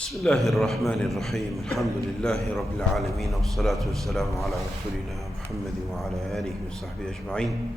بسم الله الرحمن الرحيم الحمد لله رب العالمين والصلاة والسلام على رسولنا محمد وعلى آله وصحبه أجمعين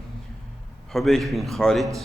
حبيش بن خالد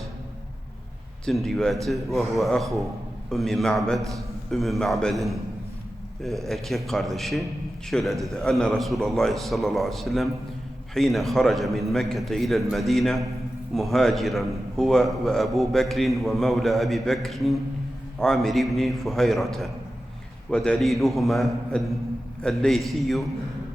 تن رواته وهو أخو أم معبد أم معبد أكيد قردشي شو şöyle أن رسول الله صلى الله عليه وسلم حين خرج من مكة إلى المدينة مهاجرا هو وأبو بكر ومولى أبي بكر عامر بن فهيرة deliluhuma el-Leythiyyu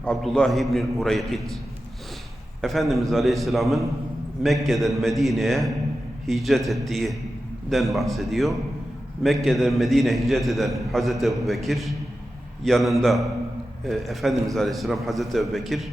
Abdullah ibn Ureykit Efendimiz Aleyhisselam'ın Mekke'den Medine'ye hicret ettiğinden bahsediyor. Mekke'den Medine'ye hicret eden Hazreti Ebu Bekir yanında e, Efendimiz Aleyhisselam Hazreti Ebu Bekir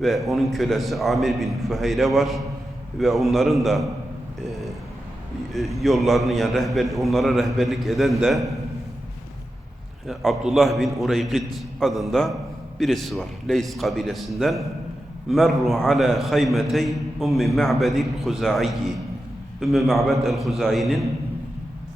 ve onun kölesi Amir bin Füheyre var ve onların da e, yollarını yani rehber, onlara rehberlik eden de e, Abdullah bin Ureykit adında birisi var. Leys kabilesinden. Merru ala haymetey Ummi Ma'bedil Huzaiyi Ümmü Ma'bed el-Huzai'nin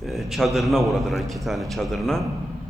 e, çadırına uğradılar iki tane çadırına.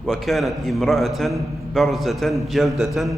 Ve kânet imra'eten berzeten celdeten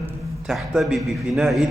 tahtabi bi finâil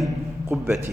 kubbeti.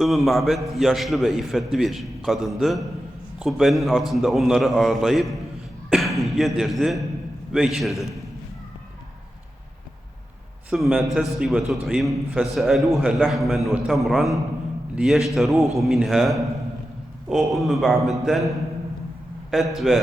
Ümmü Ma'bed yaşlı ve iffetli bir kadındı. Kubbenin altında onları ağırlayıp yedirdi ve içirdi. ثم تسقي وتطعم فسألوها لحما وتمرا ليشتروه منها o Ümmü Ma'bed'den et ve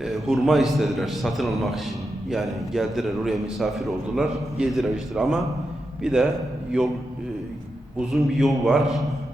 e, hurma istediler satın almak için. Yani geldiler oraya misafir oldular. Yediler içtiler ama bir de yol e, uzun bir yol var.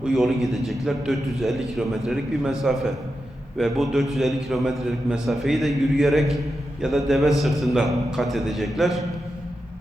O yolu gidecekler. 450 kilometrelik bir mesafe. Ve bu 450 kilometrelik mesafeyi de yürüyerek ya da deve sırtında kat edecekler.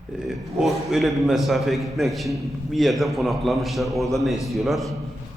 Ee, o öyle bir mesafeye gitmek için bir yerde konaklamışlar. Orada ne istiyorlar?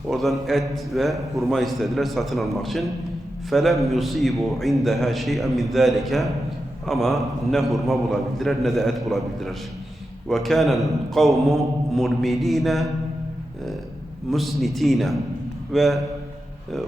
Oradan et ve hurma istediler satın almak için. فَلَمْ يُصِيبُوا عِنْدَهَا شَيْئًا مِنْ ذَٰلِكَ Ama ne hurma bulabildiler ne de et bulabildiler. وَكَانَ الْقَوْمُ مُرْمِل۪ينَ musnitina ve e,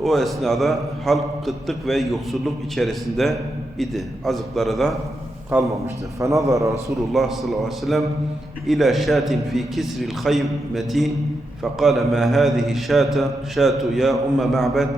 o esnada halk kıtlık ve yoksulluk içerisinde idi. Azıkları da kalmamıştı. فَنَظَرَ Resulullah sallallahu aleyhi ve sellem ila şatin fi kisril haymeti فقال ما هذه شاة شاة يا أم معبد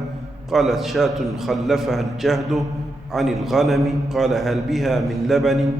قالت شاة خلفها الجهد عن الغنم قال هل بها من لبن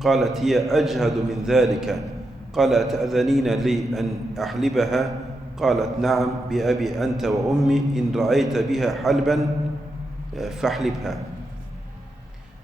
قالت هي أجهد من ذلك قال أتأذنين لي أن أحلبها قالت نعم بأبي أنت وأمي إن رأيت بها حلبا فاحلبها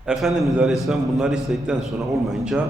Efendimiz Aleyhisselam bunları istedikten sonra olmayınca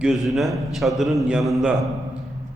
gözüne çadırın yanında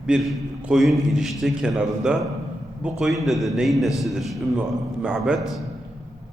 bir koyun ilişti kenarında. Bu koyun dedi neyin neslidir? Ümmü Ma'bed.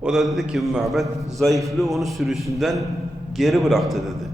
O da dedi ki Ümmü Ma'bed zayıflığı onu sürüsünden geri bıraktı dedi.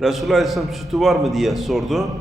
Resulullah Aleyhisselam sütü var mı diye sordu.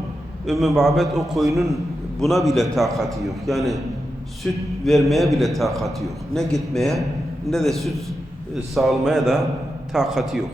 Ümmü Ma'bed o koyunun buna bile takati yok. Yani süt vermeye bile takati yok. Ne gitmeye ne de süt sağlamaya da takati yok.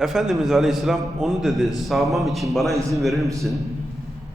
Efendimiz Aleyhisselam onu dedi sağmam için bana izin verir misin?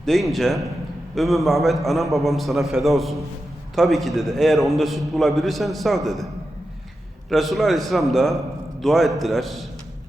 Deyince Ümmü Ma'bed anam babam sana feda olsun. Tabii ki dedi eğer onda süt bulabilirsen sağ dedi. Resulullah Aleyhisselam da dua ettiler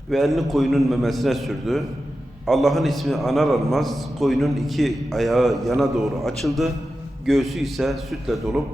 ve elini koyunun memesine sürdü. Allah'ın ismi anar almaz koyunun iki ayağı yana doğru açıldı. Göğsü ise sütle dolup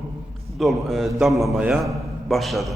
dol, e, damlamaya başladı.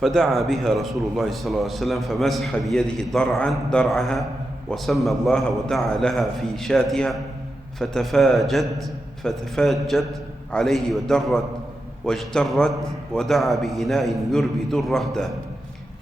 فدعا بها رسول الله صلى الله عليه وسلم فمسح بيده ضرعا ضرعها وسمى الله ودعا لها في شاتها فتفاجت فتفاجت عليه ودرت واجترت ودعا بإناء يربد الرهدة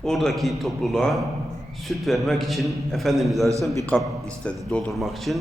Oradaki topluluğa süt vermek için Efendimiz Aleyhisselam bir kap istedi doldurmak için.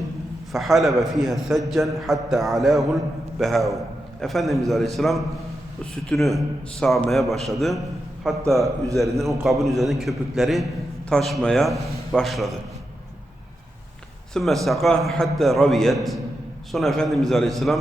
فَحَلَبَ ف۪يهَا ثَجًّا حَتَّى عَلَاهُ الْبَهَاءُ Efendimiz Aleyhisselam sütünü sağmaya başladı. Hatta üzerinden o kabın üzerinde köpükleri taşmaya başladı. ثُمَّ سَقَاهَ حَتَّى رَوِيَتْ Sonra Efendimiz Aleyhisselam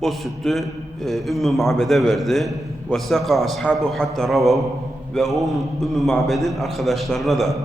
o sütü e, Ümmü Ma'bed'e verdi. وَسَقَى أَصْحَابُهُ حَتَّى رَوَوْا Ve o Ümmü Ma'bed'in arkadaşlarına da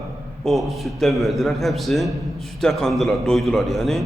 o sütten verdiler. Hepsi süte kandılar, doydular yani.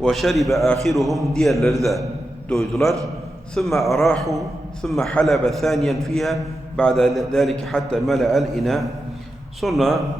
وَشَرِبَ آخِرُهُمْ Diğerleri de doydular. ثُمَّ أَرَاحُوا ثُمَّ حَلَبَ ثَانِيًا فِيهَا بَعْدَ ذَلِكَ حَتَّى مَلَأَ الْاِنَا Sonra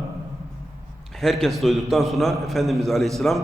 Herkes doyduktan sonra Efendimiz Aleyhisselam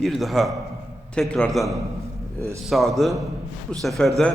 bir daha tekrardan e, sağdı. Bu sefer de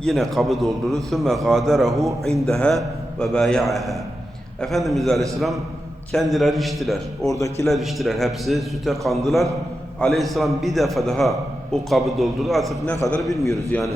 yine kabı doldurdu. ثُمَّ غَادَرَهُ عِنْدَهَا وَبَايَعَهَا Efendimiz Aleyhisselam kendileri içtiler. Oradakiler içtiler hepsi. Süte kandılar. Aleyhisselam bir defa daha o kabı doldurdu. Artık ne kadar bilmiyoruz yani.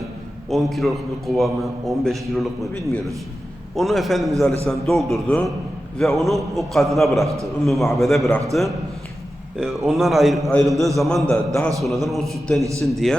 10 kiloluk bir kova mı, 15 kiloluk mu bilmiyoruz. Onu Efendimiz Aleyhisselam doldurdu ve onu o kadına bıraktı. Ümmü Ma'bed'e bıraktı. Ee, Ondan ayr- ayrıldığı zaman da daha sonradan o sütten içsin diye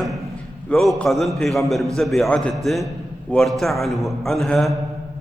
ve o kadın peygamberimize beyat etti. وَارْتَعَنْهُ anha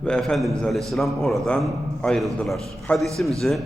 ve Efendimiz Aleyhisselam oradan ayrıldılar. Hadisimizi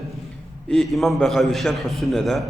İmam Bekavi Şerh-ü Sünne'de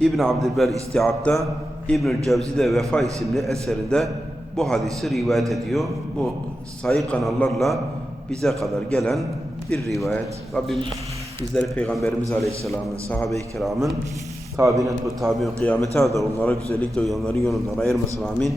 İbn Abdülber İstiab'da İbnül Cevzi'de Vefa isimli eserinde bu hadisi rivayet ediyor. Bu sayı kanallarla bize kadar gelen bir rivayet. Rabbim bizleri Peygamberimiz Aleyhisselam'ın, sahabe-i kiramın, tabi'in ve tabi'in kıyamete kadar onlara güzellikle uyanların yolundan ayırmasın amin.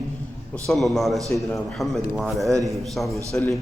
Ve sallallahu aleyhi ve seyyidina Muhammedin ve ala alihi ve sellim.